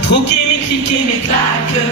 Troquer mes clics et mes claques.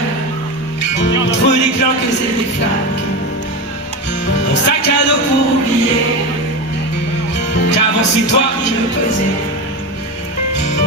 Entre des cloques et des flaques Mon sac à dos pour oublier Qu'avant c'est toi qui me pesais.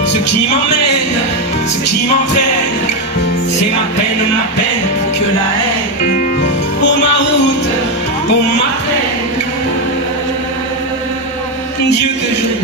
Ce qui m'emmène, ce qui m'entraîne C'est ma peine, ma peine pour que la haine Pour ma route, pour ma peine Dieu que je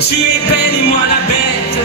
tu es belle et moi la bête.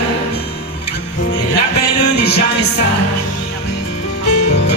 Et la belle n'est jamais sage.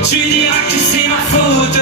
Tu diras que c'est ma faute.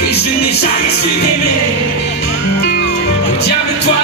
Que je n'ai jamais su t'aimer. Au diable toi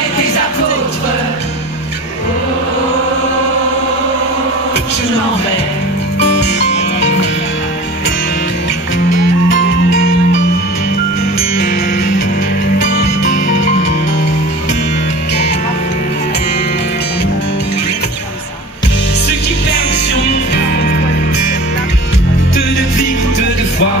foi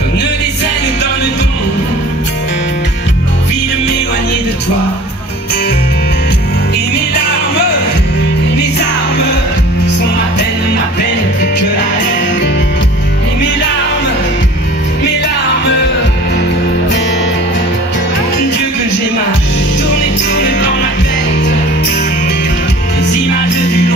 Donne des ailes, donne donc Envie de m'éloigner de toi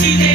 n'ai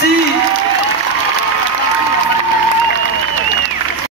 Merci.